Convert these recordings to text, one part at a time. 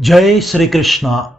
జై శ్రీకృష్ణ.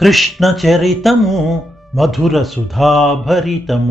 కృష్ణ చరితము మధుర సుధాభరితము.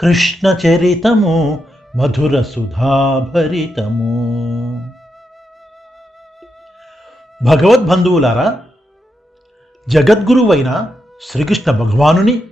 కృష్ణ చరితము మధుర సుధాభరితము. భగవద్బంధువులారా జగద్గురువైన శ్రీకృష్ణ భగవానుని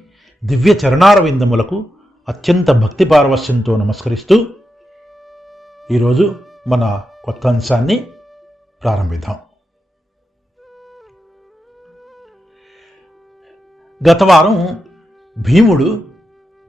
దివ్య చరణారవిందములకు అత్యంత భక్తి పారవస్యంతో నమస్కరిస్తూ ఈరోజు మన కొత్త అంశాన్ని ప్రారంభిద్దాం. గత వారం భీముడు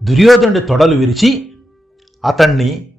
దుర్యోధనుడి తొడలు విరిచి అతన్ని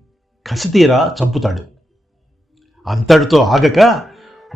కసితీరా చంపుతాడు. అంతటితో ఆగక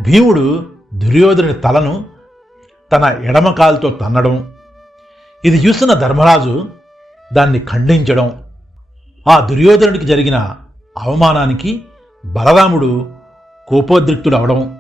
భీముడు దుర్యోధనుడి తలను తన ఎడమకాలతో తన్నడం ఇది చూస్తున్న ధర్మరాజు దాన్ని ఖండించడం ఆ దుర్యోధనుడికి జరిగిన అవమానానికి బలరాముడు కోపోద్రిక్తుడు అవడం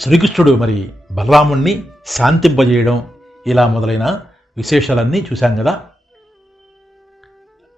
శ్రీకృష్ణుడు మరి బలరాముణ్ణి శాంతింపజేయడం ఇలా మొదలైన విశేషాలన్నీ చూశాం కదా.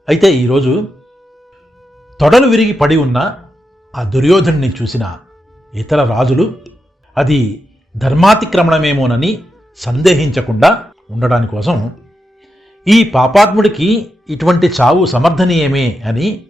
అయితే ఈరోజు తొడలు విరిగి పడి ఉన్న ఆ దుర్యోధనుని చూసిన ఇతర రాజులు అది ధర్మాతిక్రమణమేమోనని సందేహించకుండా ఉండడాని కోసం ఈ పాపాత్ముడికి ఇటువంటి చావు సమర్థనీయమే అని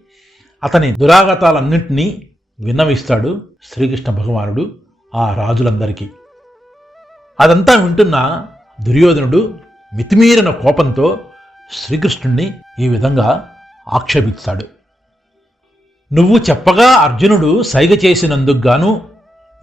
అతని దురాగతాలన్నింటినీ విన్నవిస్తాడు శ్రీకృష్ణ భగవానుడు ఆ రాజులందరికీ. అదంతా వింటున్న దుర్యోధనుడు మితిమీరిన కోపంతో శ్రీకృష్ణుణ్ణి ఈ విధంగా ఆక్షేపిస్తాడు. నువ్వు చెప్పగా అర్జునుడు సైగ చేసినందుకు గాను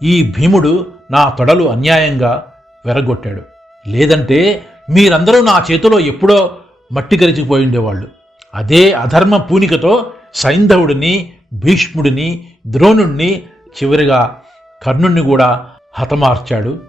ఈ భీముడు నా తొడలు అన్యాయంగా వెరగొట్టాడు. లేదంటే మీరందరూ నా చేతిలో ఎప్పుడో మట్టి కరిచిపోయి ఉండేవాళ్ళు. అదే అధర్మ పూనికతో సైంధవుడిని భీష్ముడిని ద్రోణుణ్ణి చివరిగా కర్ణుణ్ణి కూడా హతమార్చాడు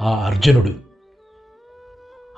ఆ అర్జునుడు.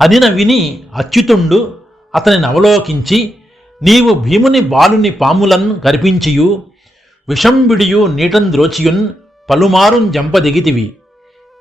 అనిన విని అచ్యుతుండు అతనిని అవలోకించి నీవు భీముని బాలుని పాములన్ కరిపించియు విషంబిడియు నీటన్ ద్రోచియున్ పలుమారున్ జంపదిగితివి.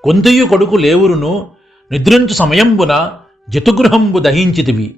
కొంతయు కొడుకు లేవురును నిద్రించు సమయంబున జతుగృహంబు దహించితివి.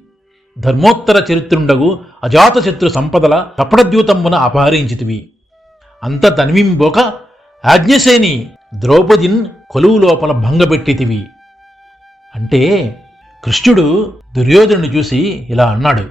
ధర్మోత్తర చరిత్రుండగు అజాతశత్రు సంపదల కపటద్యూతంబున అపహరించితివి. అంత తన్వింబోక ఆజ్ఞసేని ద్రౌపదిన్ కొలువు లోపల భంగపెట్టితివి. అంటే కృష్ణుడు దుర్యోధనుని చూసి ఇలా అన్నాడు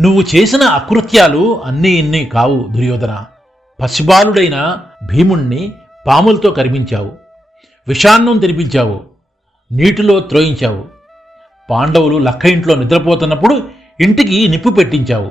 నువ్వు చేసిన అకృత్యాలు అన్నీ ఇన్ని కావు దుర్యోధన. పసిబాలుడైన భీముణ్ణి పాములతో కరిపించావు విషాన్నం తినిపించావు నీటిలో త్రోయించావు. పాండవులు లక్క ఇంట్లో నిద్రపోతున్నప్పుడు ఇంటికి నిప్పు పెట్టించావు.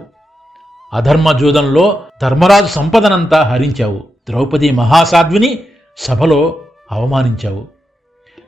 అధర్మ జూదంలో ధర్మరాజు సంపదనంతా హరించావు. ద్రౌపది మహాసాధ్విని సభలో అవమానించావు.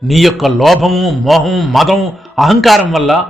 నీ యొక్క లోభము మోహం మదం అహంకారం వల్ల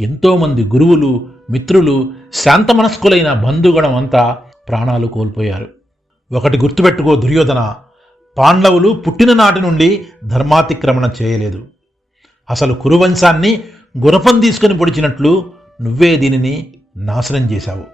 ఎంతోమంది గురువులు మిత్రులు శాంతమనస్కులైన బంధుగణం అంతా ప్రాణాలు కోల్పోయారు. ఒకటి గుర్తుపెట్టుకో దుర్యోధన పాండవులు పుట్టిన నాటి నుండి ధర్మాతిక్రమణ చేయలేదు. అసలు కురువంశాన్ని గుణపం తీసుకుని పొడిచినట్లు నువ్వే దీనిని నాశనం చేశావు.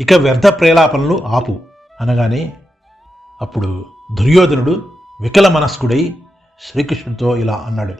ఇక వ్యర్థ ప్రేలాపనలు ఆపు అనగానే అప్పుడు దుర్యోధనుడు వికల మనస్కుడై శ్రీకృష్ణుడితో ఇలా అన్నాడు.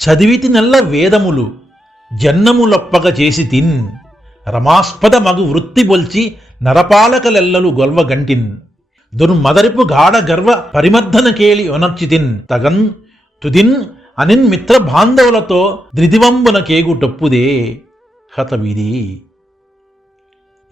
చదివితి నల్ల వేదములు జన్నములప్పగ చేసి తిన్ రమాస్పద మగు వృత్తి బొల్చి నరపాలకలెల్లలు గొల్వగంటిన్ దుర్మదరిపు గాఢ గర్వ పరిమర్ధన కేలి ఒనర్చితిన్ తగన్ తుదిన్ అనిన్ మిత్ర బాంధవులతో ద్రిదివంబున కేగు టొప్పుదే హతవిధి.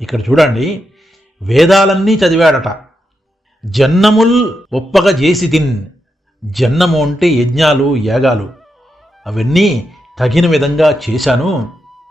ఇక్కడ చూడండి వేదాలన్నీ చదివాడట. జన్నముల్ ఒప్పగ చేసి తిన్. జన్నము అంటే యజ్ఞాలు యాగాలు. అవన్నీ తగిన విధంగా చేశాను.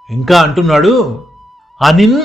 ఇంకా అంటున్నాడు అనిన్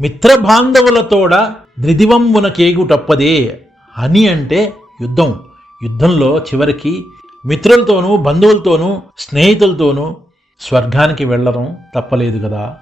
మిత్రబాంధవులతోడ ధృదివంబున కేగుటప్పదే అని అంటే యుద్ధం. యుద్ధంలో చివరికి మిత్రులతోనూ బంధువులతోనూ స్నేహితులతోనూ స్వర్గానికి వెళ్ళడం తప్పలేదు కదా.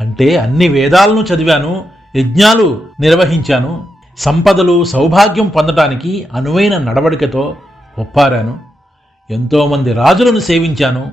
అంటే అన్ని వేదాలను చదివాను యజ్ఞాలు నిర్వహించాను. సంపదలు సౌభాగ్యం పొందటానికి అనువైన నడవడికతో ఒప్పారాను. ఎంతోమంది రాజులను సేవించాను.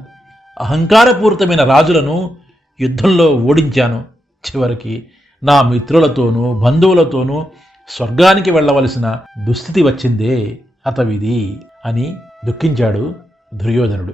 అహంకారపూరితమైన రాజులను యుద్ధంలో ఓడించాను. చివరికి నా మిత్రులతోనూ బంధువులతోనూ స్వర్గానికి వెళ్ళవలసిన దుస్థితి వచ్చిందే అతవిది అని దుఃఖించాడు దుర్యోధనుడు.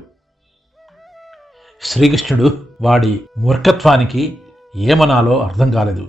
శ్రీకృష్ణుడు వాడి మూర్ఖత్వానికి ఏమనాలో అర్థం కాలేదు.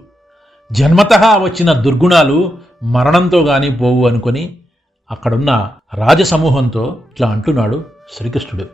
జన్మత వచ్చిన దుర్గుణాలు మరణంతో గాని పోవు అనుకొని అక్కడున్న రాజసమూహంతో ఇట్లా అంటున్నాడు శ్రీకృష్ణుడు.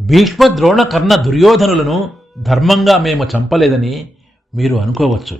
భీష్మ ద్రోణ కర్ణ దుర్యోధనులను ధర్మంగా మేము చంపలేదని మీరు అనుకోవచ్చు.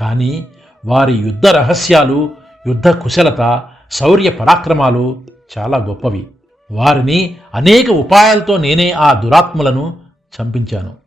కానీ వారి యుద్ధ రహస్యాలు యుద్ధ కుశలత శౌర్య పరాక్రమాలు చాలా గొప్పవి. వారిని అనేక ఉపాయాలతో నేనే ఆ దురాత్ములను చంపించాను.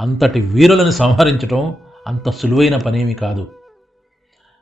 అంతటి వీరులను సంహరించటం అంత సులువైన పనేమి కాదు.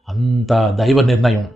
అంత దైవ నిర్ణయం.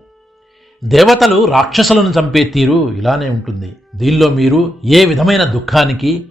దేవతలు రాక్షసులను చంపే తీరు ఇలానే ఉంటుంది. దీనిలో మీరు ఏ విధమైన దుఃఖానికి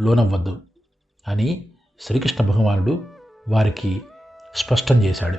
లోనవ్వద్దు అని శ్రీకృష్ణ భగవానుడు వారికి స్పష్టం చేశాడు.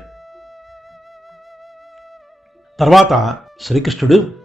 తర్వాత శ్రీకృష్ణుడు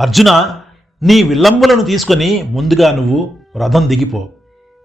అర్జున నీ విల్లంబులను తీసుకొని ముందుగా నువ్వు రథం దిగిపో.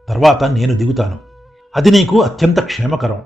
తర్వాత నేను దిగుతాను. అది నీకు అత్యంత క్షేమకరం.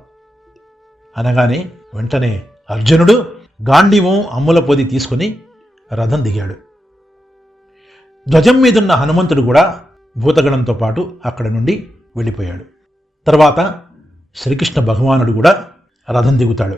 అనగానే వెంటనే అర్జునుడు గాంధీవం అమ్ముల పొది తీసుకుని రథం దిగాడు. ధ్వజం మీదున్న హనుమంతుడు కూడా భూతగణంతో పాటు అక్కడ నుండి వెళ్ళిపోయాడు. తర్వాత శ్రీకృష్ణ భగవానుడు కూడా రథం దిగుతాడు.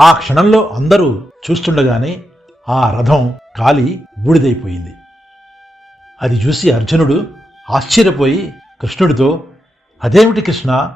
ఆ క్షణంలో అందరూ చూస్తుండగానే ఆ రథం కాలి బూడిదైపోయింది. అది చూసి అర్జునుడు ఆశ్చర్యపోయి కృష్ణుడితో అదేమిటి కృష్ణ?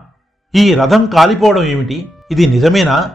ఈ రథం కాలిపోవడం ఏమిటి? ఇది నిజమేనా?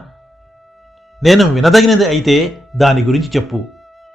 నేను వినదగినది అయితే దాని గురించి చెప్పు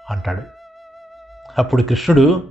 అంటాడు. అప్పుడు కృష్ణుడు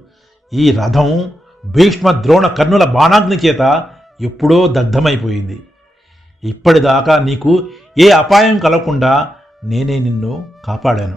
ఈ రథం భీష్మ ద్రోణ కర్ణుల బాణాగ్ని చేత ఎప్పుడో దగ్ధమైపోయింది. ఇప్పటిదాకా నీకు ఏ అపాయం కలగకుండా నేనే నిన్ను కాపాడాను.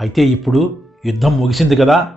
అయితే ఇప్పుడు యుద్ధం ముగిసింది కదా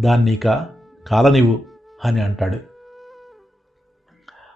దాన్నిక కాలనివ్వు అని అంటాడు.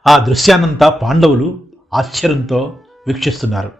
ఆ దృశ్యాన్నంతా పాండవులు ఆశ్చర్యంతో వీక్షిస్తున్నారు.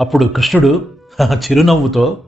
అప్పుడు కృష్ణుడు చిరునవ్వుతో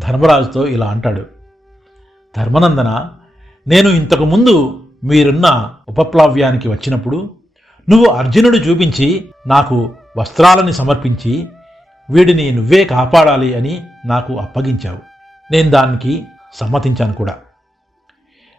ధర్మరాజుతో ఇలా అంటాడు. ధర్మనందన నేను ఇంతకుముందు మీరున్న ఉపప్లావ్యానికి వచ్చినప్పుడు నువ్వు అర్జునుడు చూపించి నాకు వస్త్రాలని సమర్పించి వీడిని నువ్వే కాపాడాలి అని నాకు అప్పగించావు. నేను దానికి సమ్మతించాను కూడా.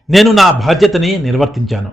నేను నా బాధ్యతని నిర్వర్తించాను.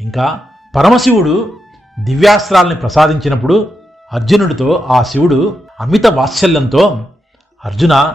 ఇంకా పరమశివుడు దివ్యాస్త్రాల్ని ప్రసాదించినప్పుడు అర్జునుడితో ఆ శివుడు అమిత వాత్సల్యంతో అర్జున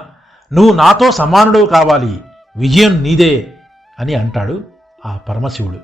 నువ్వు నాతో సమానుడు కావాలి విజయం నీదే అని అంటాడు ఆ పరమశివుడు.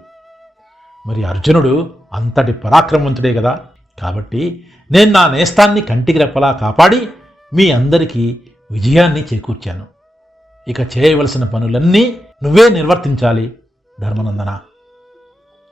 మరి అర్జునుడు అంతటి పరాక్రమవంతుడే కదా కాబట్టి నేను నా నేస్తాన్ని కంటికి రెప్పలా కాపాడి మీ అందరికీ విజయాన్ని చేకూర్చాను. ఇక చేయవలసిన పనులన్నీ నువ్వే నిర్వర్తించాలి ధర్మనందన?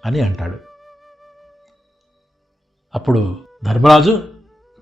అని అంటాడు. అప్పుడు ధర్మరాజు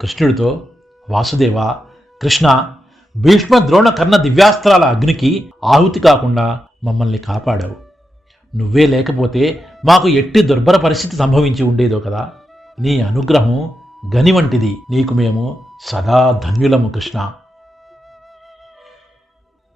కృష్ణుడితో వాసుదేవ కృష్ణ భీష్మ ద్రోణ కర్ణ దివ్యాస్త్రాల అగ్నికి ఆహుతి కాకుండా మమ్మల్ని కాపాడావు. నువ్వే లేకపోతే మాకు ఎట్టి దుర్భర పరిస్థితి సంభవించి ఉండేదో కదా. నీ అనుగ్రహం గని వంటిది. నీకు మేము సదా ధన్యులము కృష్ణ.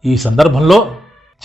ఈ సందర్భంలో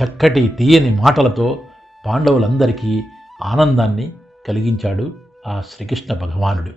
చక్కటి తీయని మాటలతో పాండవులందరికీ ఆనందాన్ని కలిగించాడు ఆ శ్రీకృష్ణ భగవానుడు.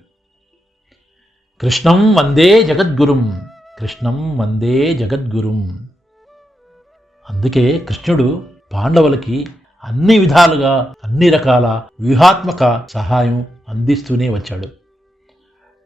కృష్ణం వందే జగద్గురుం కృష్ణం వందే జగద్గురుం. అందుకే కృష్ణుడు పాండవులకి అన్ని విధాలుగా అన్ని రకాల వ్యూహాత్మక సహాయం అందిస్తూనే వచ్చాడు.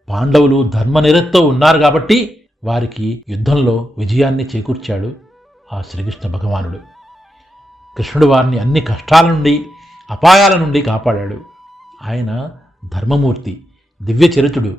పాండవులు ధర్మనిరత్తో ఉన్నారు కాబట్టి వారికి యుద్ధంలో విజయాన్ని చేకూర్చాడు ఆ శ్రీకృష్ణ భగవానుడు. కృష్ణుడు వారిని అన్ని కష్టాల నుండి అపాయాల నుండి కాపాడాడు. ఆయన ధర్మమూర్తి దివ్యచరితుడు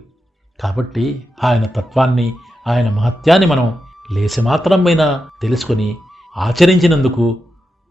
కాబట్టి ఆయన తత్వాన్ని ఆయన మహత్యాన్ని మనం లేశమాత్రమైన తెలుసుకొని ఆచరించినందుకు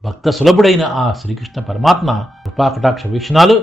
భక్త సులభుడైన ఆ శ్రీకృష్ణ పరమాత్మ కృపాకటాక్ష వీక్షణాలు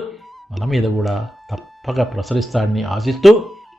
మన మీద కూడా తప్పక ప్రసరిస్తాడని ఆశిస్తూ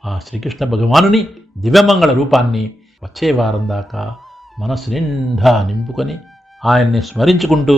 ఆ శ్రీకృష్ణ భగవానుని దివ్యమంగళ రూపాన్ని వచ్చే వారం దాకా మనసు నిండా నింపుకొని ఆయన్ని స్మరించుకుంటూ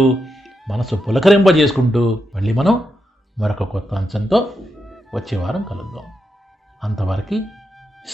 మనసు పులకరింపజేసుకుంటూ మళ్ళీ మనం మరొక కొత్త అంశంతో వచ్చే వారం కలుద్దాం. అంతవరకు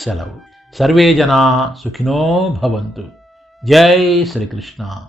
సెలవు. సర్వే జనా సుఖినో భవంతు. జై శ్రీకృష్ణ.